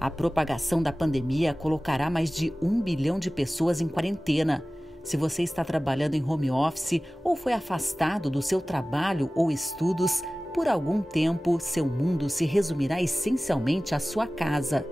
A propagação da pandemia colocará mais de um bilhão de pessoas em quarentena. Se você está trabalhando em home office ou foi afastado do seu trabalho ou estudos, por algum tempo seu mundo se resumirá essencialmente à sua casa.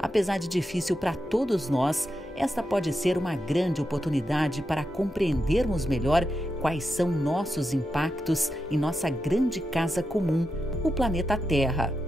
Apesar de difícil para todos nós, esta pode ser uma grande oportunidade para compreendermos melhor quais são nossos impactos em nossa grande casa comum, o planeta Terra.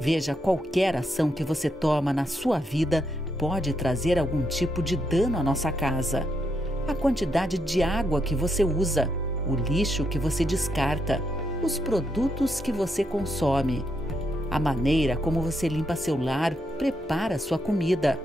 Veja, qualquer ação que você toma na sua vida pode trazer algum tipo de dano à nossa casa. A quantidade de água que você usa, o lixo que você descarta, os produtos que você consome, a maneira como você limpa seu lar, prepara sua comida.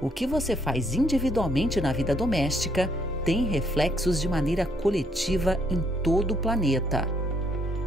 O que você faz individualmente na vida doméstica tem reflexos de maneira coletiva em todo o planeta.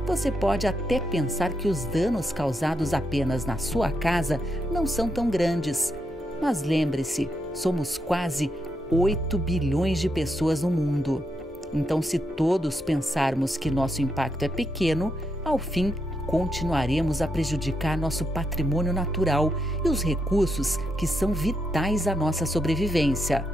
Você pode até pensar que os danos causados apenas na sua casa não são tão grandes. Mas lembre-se, somos quase 8 bilhões de pessoas no mundo. Então, se todos pensarmos que nosso impacto é pequeno, ao fim continuaremos a prejudicar nosso patrimônio natural e os recursos que são vitais à nossa sobrevivência.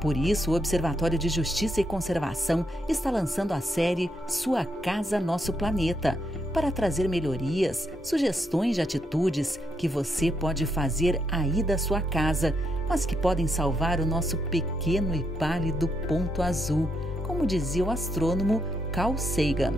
Por isso, o Observatório de Justiça e Conservação está lançando a série Sua Casa Nosso Planeta para trazer melhorias, sugestões de atitudes que você pode fazer aí da sua casa, mas que podem salvar o nosso pequeno e pálido ponto azul, como dizia o astrônomo Carl Sagan.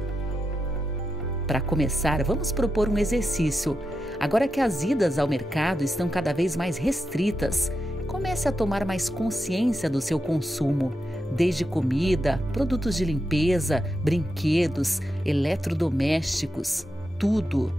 Para começar, vamos propor um exercício. Agora que as idas ao mercado estão cada vez mais restritas, comece a tomar mais consciência do seu consumo, desde comida, produtos de limpeza, brinquedos, eletrodomésticos, tudo.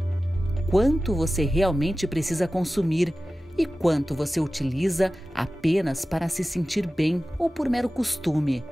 Quanto você realmente precisa consumir e quanto você utiliza apenas para se sentir bem ou por mero costume.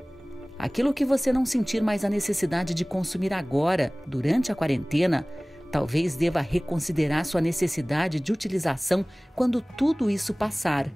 Aquilo que você não sentir mais a necessidade de consumir agora, durante a quarentena, talvez deva reconsiderar sua necessidade de utilização quando tudo isso passar.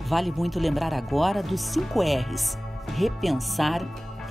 Vale muito lembrar agora dos 5 R's: repensar,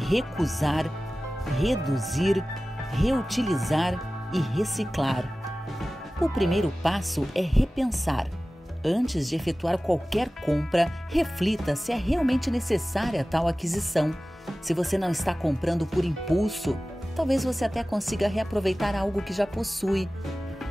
recusar, reduzir, reutilizar e reciclar. O primeiro passo é repensar. Antes de efetuar qualquer compra, reflita se é realmente necessária tal aquisição. Se você não está comprando por impulso, talvez você até consiga reaproveitar algo que já possui.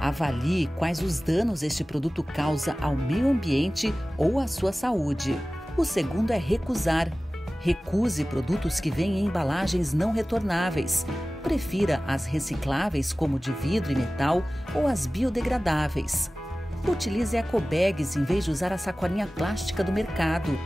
Avalie quais os danos este produto causa ao meio ambiente ou à sua saúde. O segundo é recusar. Recuse produtos que vêm em embalagens não retornáveis. Prefira as recicláveis, como de vidro e metal, ou as biodegradáveis. Utilize ecobags em vez de usar a sacolinha plástica do mercado.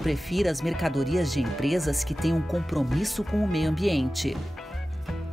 Prefira as mercadorias de empresas que têm um compromisso com o meio ambiente.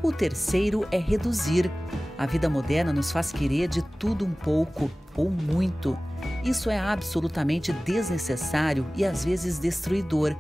O terceiro é reduzir. A vida moderna nos faz querer de tudo um pouco ou muito. Isso é absolutamente desnecessário e às vezes destruidor.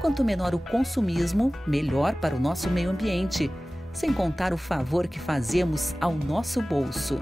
Quanto menor o consumismo, melhor para o nosso meio ambiente, sem contar o favor que fazemos ao nosso bolso.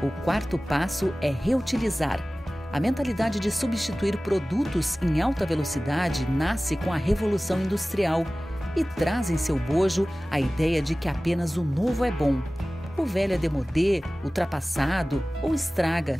O quarto passo é reutilizar. A mentalidade de substituir produtos em alta velocidade nasce com a Revolução Industrial e traz em seu bojo a ideia de que apenas o novo é bom o velho é demodê, ultrapassado ou estraga.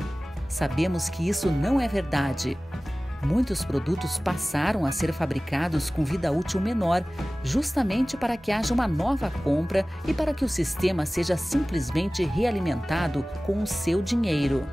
Sabemos que isso não é verdade. Muitos produtos passaram a ser fabricados com vida útil menor, justamente para que haja uma nova compra e para que o sistema seja simplesmente realimentado com o seu dinheiro.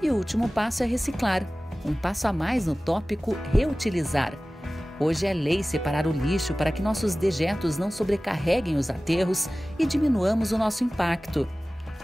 E o último passo é reciclar um passo a mais no tópico reutilizar. Hoje é lei separar o lixo para que nossos dejetos não sobrecarreguem os aterros e diminuamos o nosso impacto.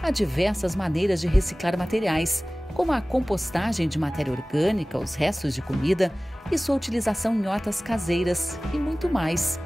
Há diversas maneiras de reciclar materiais, como a compostagem de matéria orgânica, os restos de comida e sua utilização em hortas caseiras e muito mais.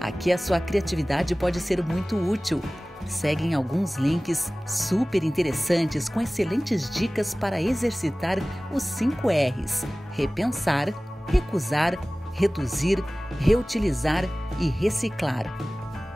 Aqui a sua criatividade pode ser muito útil. Seguem alguns links super interessantes com excelentes dicas para exercitar os 5 R's: repensar, recusar, reduzir, reutilizar e reciclar.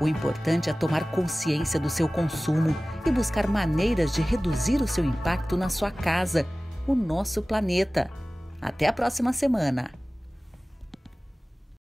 O importante é tomar consciência do seu consumo e buscar maneiras de reduzir o seu impacto na sua casa, o nosso planeta. Até a próxima semana!